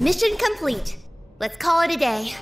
Mission complete. Let's call it a day.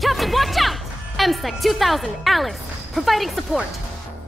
Captain, watch out! MSEC 2000, Alyss, providing support.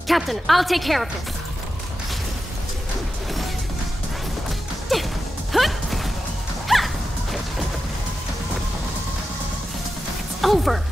Captain, I'll take care of this. It's over.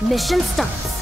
Mission starts.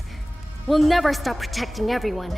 will never stop protecting everyone.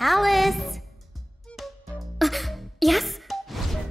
Alyss, Yes?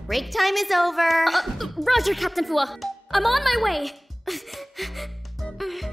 break time is over. Uh, Roger, Captain Fua. I'm on my way.